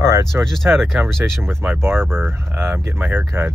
All right, so I just had a conversation with my barber. I'm getting my hair cut,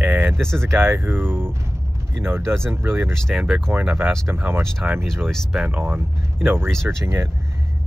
and this is a guy who, you know, doesn't really understand Bitcoin. I've asked him how much time he's really spent on, you know, researching it,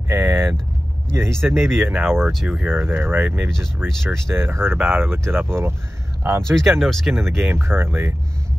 and you know, he said maybe an hour or two here or there, right? Maybe just researched it, heard about it, looked it up a little. Um, so he's got no skin in the game currently.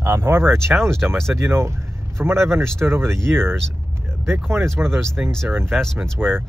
Um, however, I challenged him. I said, you know, from what I've understood over the years, Bitcoin is one of those things or investments where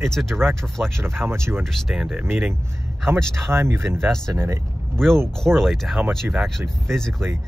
it's a direct reflection of how much you understand it, meaning how much time you've invested in it will correlate to how much you've actually physically,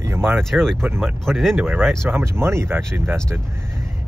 you know, monetarily put, in, put it into it, right? So how much money you've actually invested.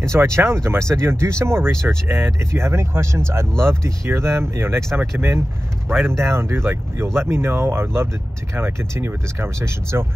And so I challenged him. I said, you know, do some more research. And if you have any questions, I'd love to hear them. You know, next time I come in, write them down, dude. Like, you know, let me know. I would love to, to kind of continue with this conversation. So,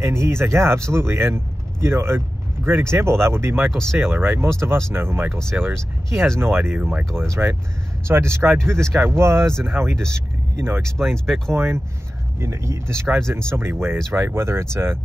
and he's like, yeah, absolutely. And, you know, a, great example of that would be Michael Saylor, right? Most of us know who Michael Saylor is. He has no idea who Michael is, right? So I described who this guy was and how he, just, you know, explains Bitcoin. You know, he describes it in so many ways, right? Whether it's a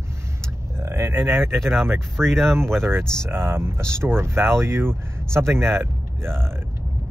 an, an economic freedom, whether it's um, a store of value, something that uh,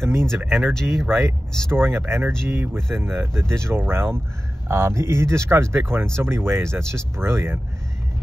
a means of energy, right? Storing up energy within the, the digital realm. Um, he, he describes Bitcoin in so many ways that's just brilliant.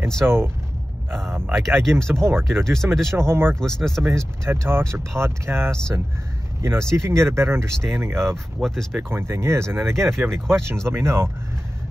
And so um, I, I give him some homework, you know, do some additional homework, listen to some of his TED Talks or podcasts and, you know, see if you can get a better understanding of what this Bitcoin thing is. And then again, if you have any questions, let me know.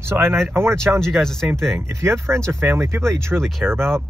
So, and I, I want to challenge you guys the same thing. If you have friends or family, people that you truly care about,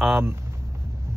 um,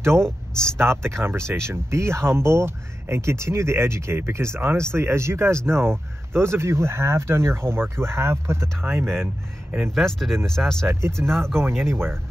don't stop the conversation. Be humble and continue to educate because honestly, as you guys know, those of you who have done your homework, who have put the time in and invested in this asset, it's not going anywhere.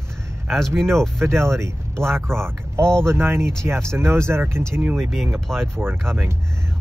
As we know, Fidelity, BlackRock, all the nine ETFs and those that are continually being applied for and coming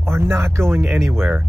are not going anywhere.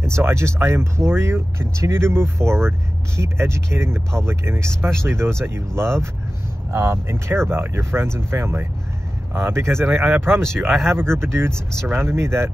And so I just, I implore you, continue to move forward, keep educating the public and especially those that you love um, and care about, your friends and family. Uh, because, and I, I promise you, I have a group of dudes surrounding me that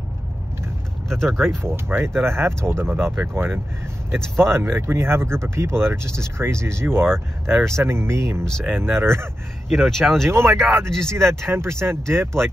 that they're grateful, right? That I have told them about Bitcoin. And it's fun. Like when you have a group of people that are just as crazy as you are, that are sending memes and that are, you know, challenging, oh my God, did you see that 10% dip? Like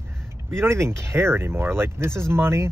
you don't even care anymore. Like this is money.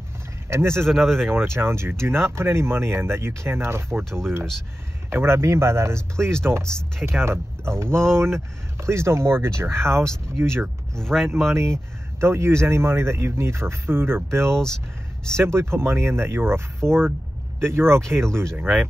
And this is another thing I want to challenge you. Do not put any money in that you cannot afford to lose. And what I mean by that is please don't take out a, a loan. Please don't mortgage your house. Use your rent money. Don't use any money that you need for food or bills simply put money in that you're afford that you're okay to losing, right?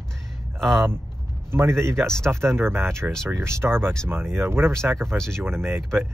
Um, money that you've got stuffed under a mattress or your Starbucks money, you know, whatever sacrifices you want to make. But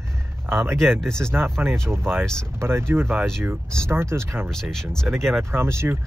um, again, this is not financial advice, but I do advise you start those conversations. And again, I promise you,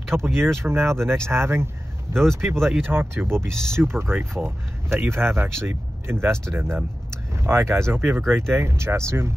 a couple years from now, the next halving, those people that you talk to will be super grateful that you have actually invested in them. All right, guys, I hope you have a great day and chat soon.